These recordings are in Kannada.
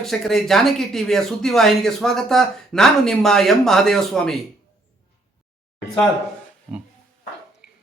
ವೀಕ್ಷಕರೇ, ಜಾನಕಿ ಟಿವಿಯ ಸುದ್ದಿವಾಹಿನಿಗೆ ಸ್ವಾಗತ. ನಾನು ನಿಮ್ಮ ಎಂ. ಮಹಾದೇವಸ್ವಾಮಿ. ಸರ್,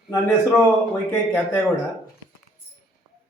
ನನ್ನ ಹೆಸರು ವೈಕೆ ಕ್ಯಾತೇಗೌಡ.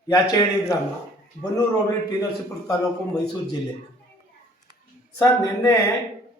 ಯಾಚೇಳಿ ಗ್ರಾಮ, ಬನ್ನೂರು ಹೋಬಳಿ ಟಿ ನರಸೀಪುರ ತಾಲೂಕು ಮೈಸೂರು ಜಿಲ್ಲೆ. ಸರ್, ನಿನ್ನೆ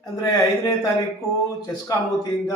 ಅಂದರೆ ಐದನೇ ತಾರೀಕು ಚೆಸ್ಕಾಂ ವತಿಯಿಂದ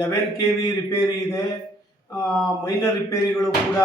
ಲೆವೆನ್ ಕೆ ವಿ ರಿಪೇರಿ ಇದೆ. ಮೈನರ್ ರಿಪೇರಿಗಳು ಕೂಡ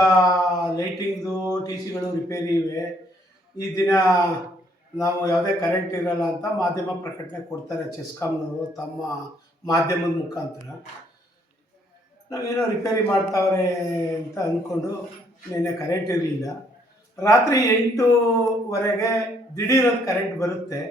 ಲೈಟಿಂಗ್ದು, ಟಿ ಸಿಗಳು ರಿಪೇರಿ ಇವೆ. ಈ ದಿನ ನಾವು ಯಾವುದೇ ಕರೆಂಟ್ ಇರಲ್ಲ ಅಂತ ಮಾಧ್ಯಮ ಪ್ರಕಟಣೆ ಕೊಡ್ತಾರೆ ಚೆಸ್ಕಾಮ್ನವರು ತಮ್ಮ ಮಾಧ್ಯಮದ ಮುಖಾಂತರ. ನಾವೇನೋ ರಿಪೇರಿ ಮಾಡ್ತಾವ್ರೆ ಅಂತ ಅಂದ್ಕೊಂಡು ನಿನ್ನೆ ಕರೆಂಟ್ ಇರಲಿಲ್ಲ. ರಾತ್ರಿ ಎಂಟೂವರೆಗೆ ದಿಢೀರಂತ ಕರೆಂಟ್ ಬರುತ್ತೆ.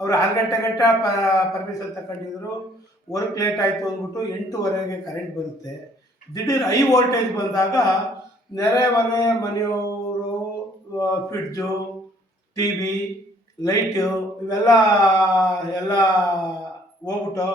ಅವರು ಆರು ಗಂಟೆ ಗಂಟ ಪ ಪರ್ಮಿಷನ್ ತಗೊಂಡಿದ್ರು. ವರ್ಕ್ ಲೇಟ್ ಆಯಿತು ಅಂದ್ಬಿಟ್ಟು ಎಂಟೂವರೆಗೆ ಕರೆಂಟ್ ಬರುತ್ತೆ. ದಿಢೀರ್ ಹೈ ವೋಲ್ಟೇಜ್ ಬಂದಾಗ ನೆರೆ ಮನೆ ಮನೆಯವರು ಫ್ರಿಡ್ಜು ಟಿ ವಿ ಲೈಟು ಇವೆಲ್ಲ ಎಲ್ಲ ಹೋಗ್ಬಿಟ್ಟು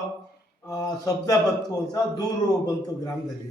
ಶಬ್ದ ಬತ್ತು ಅಂತ ದೂರು ಬಂತು ಗ್ರಾಮದಲ್ಲಿ.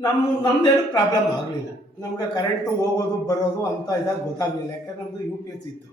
ನಮ್ಮ ನಮ್ಮದೇನು ಪ್ರಾಬ್ಲಮ್ ಆಗಲಿಲ್ಲ. ನಮಗೆ ಕರೆಂಟು ಹೋಗೋದು, ಬರೋದು ಅಂತ ಇದಾಗ ಗೊತ್ತಾಗಲಿಲ್ಲ. ಯಾಕಂದ್ರೆ ನಮ್ಮದು ಯು ಪಿ ಎಸ್ ಇತ್ತು.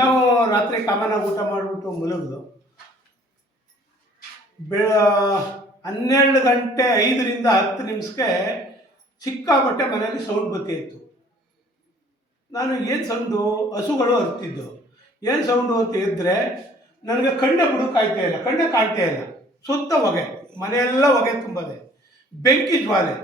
ನಾವು ರಾತ್ರಿ ಕಾಮನಾಗಿ ಊಟ ಮಾಡಿಬಿಟ್ಟು ಮಲಗಿದು ಬೆಳ ಹನ್ನೆರಡು ಗಂಟೆ ಐದರಿಂದ ಹತ್ತು ನಿಮಿಷಕ್ಕೆ ಸಿಕ್ಕಾಪಟ್ಟೆ ಮನೆಯಲ್ಲಿ ಸೌಂಡ್ ಬತ್ತಿ ಇತ್ತು. ನಾನು ಏನು ಸೌಂಡು? ಹಸುಗಳು ಅರ್ತಿದ್ದು ಏನು ಸೌಂಡು ಅಂತ ಇದ್ದರೆ ನನಗೆ ಕಣ್ಣೆ ಬಿಡುಕಾಯ್ತಾ ಇಲ್ಲ, ಕಣ್ಣೆ ಕಾಣ್ತಾ ಇಲ್ಲ. ಸುತ್ತ ಹೊಗೆ, ಮನೆಯೆಲ್ಲ ಹೊಗೆ ತುಂಬದೆ. ಬೆಂಕಿ ಜ್ವಾಲೆ,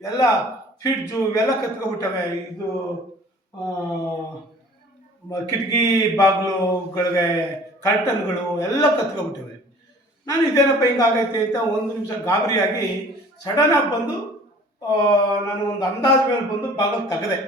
ಎಲ್ಲ ಫ್ರಿಡ್ಜು, ಇವೆಲ್ಲ ಕತ್ಕೊಬಿಟ್ಟವೆ ಇದು ಕಿಟಕಿ ಬಾಗಿಲುಗಳಿಗೆ ಕರ್ಟನ್ಗಳು ಎಲ್ಲ ಕತ್ಕೊಬಿಟ್ಟವೆ ನಾನು ಇದೇನಪ್ಪ ಹಿಂಗಾಗೈತೆ ಅಂತ ಒಂದು ನಿಮಿಷ ಗಾಬರಿಯಾಗಿ ಸಡನ್ನಾಗಿ ಬಂದು ನಾನು ಒಂದು ಅಂದಾಜು ಮೇಲೆ ಬಂದು ಬಾಗಿಲು ತೆಗೆದೆ.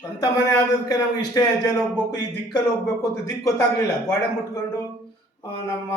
ಸ್ವಂತ ಮನೆ ಆಗೋದಕ್ಕೆ ನಮ್ಗೆ ಇಷ್ಟೇ ಹೆಜ್ಜೆಯಲ್ಲಿ ಹೋಗ್ಬೇಕು, ಈ ದಿಕ್ಕಲ್ಲಿ ಹೋಗ್ಬೇಕು ಅಂತ ದಿಕ್ಕು ಗೊತ್ತಾಗ್ಲಿಲ್ಲ. ಗೋಡೆ ಮುಟ್ಕೊಂಡು ನಮ್ಮ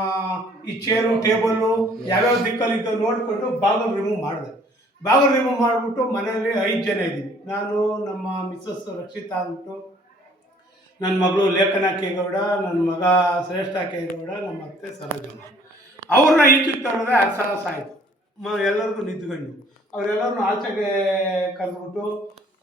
ಈ ಚೇರು ಟೇಬಲ್ಲು ಯಾವ್ಯಾವ ದಿಕ್ಕಲ್ಲಿ ಇದ್ದವು ನೋಡಿಕೊಂಡು ಬಾಗಲ್ ರಿಮೂವ್ ಮಾಡಿದೆ. ಬಾಗಲ್ ರಿಮೂವ್ ಮಾಡಿಬಿಟ್ಟು ಮನೆಯಲ್ಲಿ ಐದು ಜನ ಇದ್ದೀವಿ. ನಾನು, ನಮ್ಮ ಮಿಸ್ಸಸ್ ರಕ್ಷಿತಾ ಅಂದ್ಬಿಟ್ಟು ನನ್ನ ಮಗಳು ಲೇಖನ ಕೇಗೌಡ ನನ್ನ ಮಗ ಶ್ರೇಷ್ಠ ಕೇಗೌಡ, ನಮ್ಮ ಅತ್ತೆ ಸರೋಜಮ್ಮ. ಅವ್ರನ್ನ ಈಚೆಗೆ ತರೋದೇ ಅರ್ಸಾಹಸ ಆಯಿತು ಎಲ್ಲರಿಗೂ ನಿಂತ್ಕೊಂಡು ಅವರೆಲ್ಲರನ್ನು ಆಚೆಗೆ ಕರೆದ್ಬಿಟ್ಟು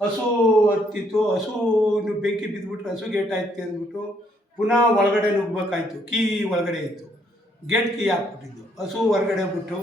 ಹಸು ಹತ್ತಿತ್ತು, ಹಸು ಬೆಂಕಿ ಬಿದ್ದುಬಿಟ್ರೆ ಹಸು ಗೇಟ್ ಆಯ್ತು ಅಂದ್ಬಿಟ್ಟು ಪುನಃ ಒಳಗಡೆ ನುಗ್ಬೇಕಾಯ್ತು, ಕೀ ಒಳಗಡೆ ಇತ್ತು. ಗೇಟ್ ಕೀ ಹಾಕ್ಬಿಟ್ಟಿದ್ದು. ಹಸು ಹೊರಗಡೆ ಬಿಟ್ಟು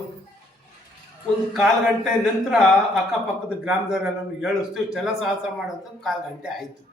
ಒಂದು ಕಾಲು ಗಂಟೆ ನಂತರ ಅಕ್ಕಪಕ್ಕದ ಗ್ರಾಮದವರೆಲ್ಲ ಹೇಳಿಸ್ತು ಇಷ್ಟೆಲ್ಲ ಸಾಹಸ ಮಾಡೋದು ಕಾಲು ಗಂಟೆ ಆಯಿತು.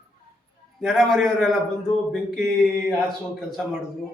ನೆರೆಮರೆಯವರೆಲ್ಲ ಬಂದು ಬೆಂಕಿ ಆರಿಸೋ ಕೆಲಸ ಮಾಡಿದ್ರು.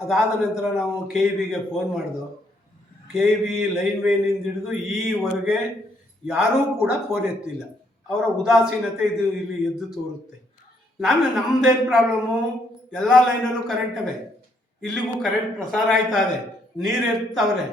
ಅದಾದ ನಂತರ ನಾವು ಕೆ ಇ ಬಿಗೆ ಫೋನ್ ಮಾಡಿದ್ವು ಕೆ ಇ ಬಿ ಲೈನ್ ಮೇನಿಂದ ಹಿಡಿದು ಈವರೆಗೆ ಯಾರೂ ಕೂಡ ಫೋನ್ ಎತ್ತಿಲ್ಲ. ಅವರ ಉದಾಸೀನತೆ ಇದು ಇಲ್ಲಿ ಎದ್ದು ತೋರುತ್ತೆ. ನಾನು ನಮ್ಮದೇನು ಪ್ರಾಬ್ಲಮ್ಮು ಎಲ್ಲ ಲೈನಲ್ಲೂ ಕರೆಂಟ್ ಅವೆ. ಇಲ್ಲಿಗೂ ಕರೆಂಟ್ ಪ್ರಸಾರ ಆಯ್ತಾ ಇದೆ. ನೀರು ಇರ್ತವ್ರೆ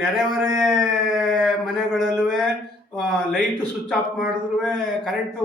ನೆರೆಹೊರೆ ಮನೆಗಳಲ್ಲೂ ಲೈಟ್ ಸ್ವಿಚ್ ಆಫ್ ಮಾಡಿದ್ರು ಕರೆಂಟು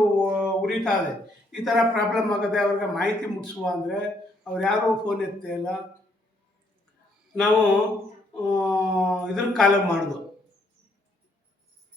ಉರಿತಾ ಇದೆ. ಈ ಥರ ಪ್ರಾಬ್ಲಮ್ ಆಗುತ್ತೆ ಅವ್ರಿಗೆ ಮಾಹಿತಿ ಮುಟ್ಟಿಸುವ ಅಂದರೆ ಅವ್ರು ಯಾರೂ ಫೋನ್ ಎತ್ತೇ ಇಲ್ಲ. ನಾವು ಇದ್ರ ಕಾಲ ಮಾಡಿದ್ವು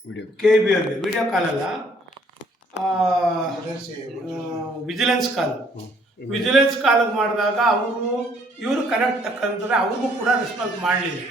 ವಿಡಿಯೋ ಕೆ ಬಿ ಅಲ್ಲಿ ವಿಡಿಯೋ ಕಾಲಲ್ಲ ವಿಜಿಲೆನ್ಸ್ ಕಾಲ್. ವಿಜಿಲೆನ್ಸ್ ಕಾಲ್ ಮಾಡಿದಾಗ ಅವರು ಇವರು ಕನೆಕ್ಟ್ ತಕ್ಕಂದ್ರೆ ಅವ್ರಿಗೂ ಕೂಡ ರೆಸ್ಪಾನ್ಸ್ ಮಾಡಲಿಲ್ಲ.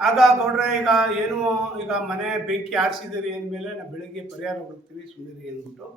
ಆಗ ಗೌಡ್ರೆ ಈಗ ಏನು ಈಗ ಮನೆ ಬೆಂಕಿ ಆರಿಸಿದಿರಿ ಅಂದಮೇಲೆ ನಾವು ಬೆಳಗ್ಗೆ ಪರಿಹಾರ ಹುಡುಕ್ತೀವಿ ಸುಂದರಿ ಅಂದ್ಬಿಟ್ಟು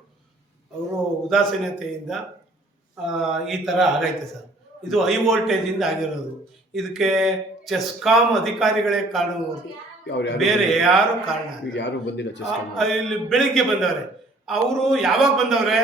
ಅವರು ಉದಾಸೀನತೆಯಿಂದ ಈ ಥರ ಆಗೈತೆ ಸರ್. ಇದು ಹೈ ವೋಲ್ಟೇಜಿಂದ ಆಗಿರೋದು. ಇದಕ್ಕೆ ಚೆಸ್ಕಾಂ ಅಧಿಕಾರಿಗಳೇ ಕಾರಣ ಬೇರೆ ಯಾರು ಕಾರಣ. ಯಾರು ಬಂದಿಲ್ಲ ಇಲ್ಲಿ ಬೆಳಿಗ್ಗೆ ಬಂದವ್ರೆ. ಅವರು ಯಾವಾಗ ಬಂದವ್ರೆ?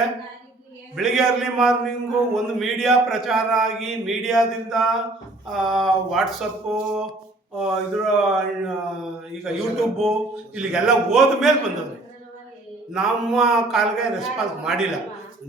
ಬೆಳಿಗ್ಗೆ ಅರ್ಲಿ ಮಾರ್ನಿಂಗು ಒಂದು ಮೀಡಿಯಾ ಪ್ರಚಾರ ಆಗಿ ಮೀಡಿಯಾದಿಂದ ವಾಟ್ಸಪ್ಪು ಇದ್ರ ಈಗ ಯೂಟ್ಯೂಬು ಇಲ್ಲಿಗೆಲ್ಲ ಹೋದ ಮೇಲೆ ಬಂದವ್ರೆ. ನಮ್ಮ ಕಾಲ್ಗೆ ರೆಸ್ಪಾನ್ಸ್ ಮಾಡಿಲ್ಲ.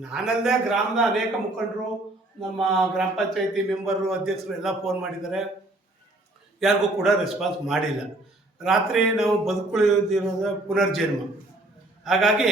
ನಾನಲ್ಲದೆ ಗ್ರಾಮದ ಅನೇಕ ಮುಖಂಡರು, ನಮ್ಮ ಗ್ರಾಮ ಪಂಚಾಯತಿ ಮೆಂಬರು ಅಧ್ಯಕ್ಷರು ಎಲ್ಲ ಫೋನ್ ಮಾಡಿದ್ದಾರೆ. ಯಾರಿಗೂ ಕೂಡ ರೆಸ್ಪಾನ್ಸ್ ಮಾಡಿಲ್ಲ. ರಾತ್ರಿ ನಾವು ಬದುಕುಳಿದಿರೋದು ಪುನರ್ಜನ್ಮ. ಹಾಗಾಗಿ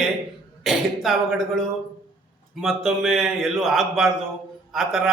ಇಂಥ ಅವಘಡಗಳು ಮತ್ತೊಮ್ಮೆ ಎಲ್ಲೂ ಆಗಬಾರ್ದು. ಆ ಥರ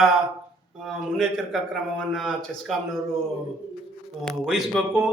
ಮುನ್ನೆಚ್ಚರಿಕಾ ಕ್ರಮವನ್ನು ಚೆಸ್ಕಾಮ್ನವರು ವಹಿಸ್ಬೇಕು.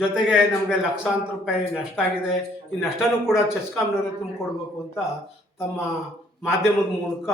ಜೊತೆಗೆ ನಮಗೆ ಲಕ್ಷಾಂತರ ರೂಪಾಯಿ ನಷ್ಟ ಆಗಿದೆ. ಈ ನಷ್ಟನೂ ಕೂಡ ಚೆಸ್ಕಾಮ್ನವರೇ ತುಂಬಿಕೊಡ್ಬೇಕು ಅಂತ ತಮ್ಮ ಮಾಧ್ಯಮದ ಮೂಲಕ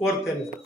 ಕೋರ್ತೇನೆ ಸರ್.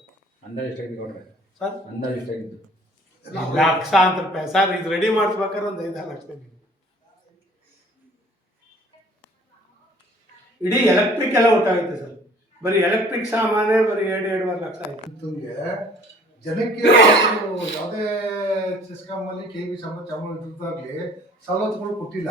ಲಕ್ಷಾಂತರ ರೂಪಾಯಿ. ಸರ್ ಇದು ರೆಡಿ ಮಾಡಿಸ್ಬೇಕಾದ್ರೆ ಒಂದು ಐದಾರು ಲಕ್ಷ ಇಡೀ ಎಲೆಕ್ಟ್ರಿಕ್ ಎಲ್ಲ ಒಟ್ಟಾಗುತ್ತೆ ಸರ್. ಬರೀ ಎಲೆಕ್ಟ್ರಿಕ್ ಸಾಮಾನೇ ಬರೀ ಎರಡು ಎರಡೂವರೆ ಲಕ್ಷ ಆಯ್ತು. ಜನಕ್ಕೆ ಯಾವುದೇ ಸಿಸ್ಕಾಮಲ್ಲಿ ಕೆ ವಿ ಸಮ ಚಾಮರಾಜ ಇದ್ದಾಗಲಿ ಸವಲತ್ತುಗಳು ಕೊಟ್ಟಿಲ್ಲ.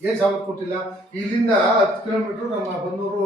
ಏನು ಸವಲತ್ತು ಕೊಟ್ಟಿಲ್ಲ? ಇಲ್ಲಿಂದ ಹತ್ತು ಕಿಲೋಮೀಟ್ರ್ ನಮ್ಮ ಬನ್ನೂರು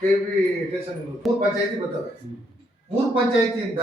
ಕೆ ವಿ ಸ್ಟೇಷನ್ ಮೂರು ಪಂಚಾಯತಿ ಬರ್ತವೆ. ಮೂರು ಪಂಚಾಯತಿಯಿಂದ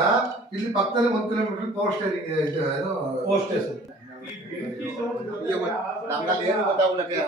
ಇಲ್ಲಿ ಪಕ್ಕದಲ್ಲಿ ಒಂದು ಕಿಲೋಮೀಟರ್ ಪವರ್ ಸ್ಟೇರಿಂಗ್ ಇದು ಏನು? ಪೋಸ್ಟ್ ಸ್ಟೇಷನ್ ನಮ್ಗಲ್ಲಿ ಏನು ಗೊತ್ತಾಗ್ಲಿಕ್ಕೆ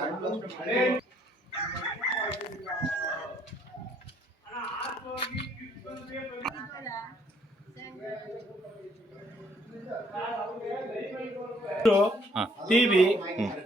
ಟಿವಿ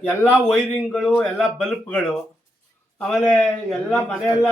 ಎಲ್ಲ ವೈರಿಂಗ್ಗಳು ಎಲ್ಲ ಬಲ್ಪ್ಗಳು ಆಮೇಲೆ ಎಲ್ಲ ಮನೆಯೆಲ್ಲ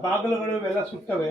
ಬಾಗಿಲುಗಳು ಇವೆಲ್ಲ ಸುಟ್ಟವೆ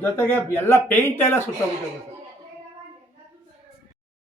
ಜೊತೆಗೆ ಎಲ್ಲ ಪೇಂಟ್ ಎಲ್ಲ ಸುಟ್ಟೋಗ್ಬಿಟ್ಟಿದೆ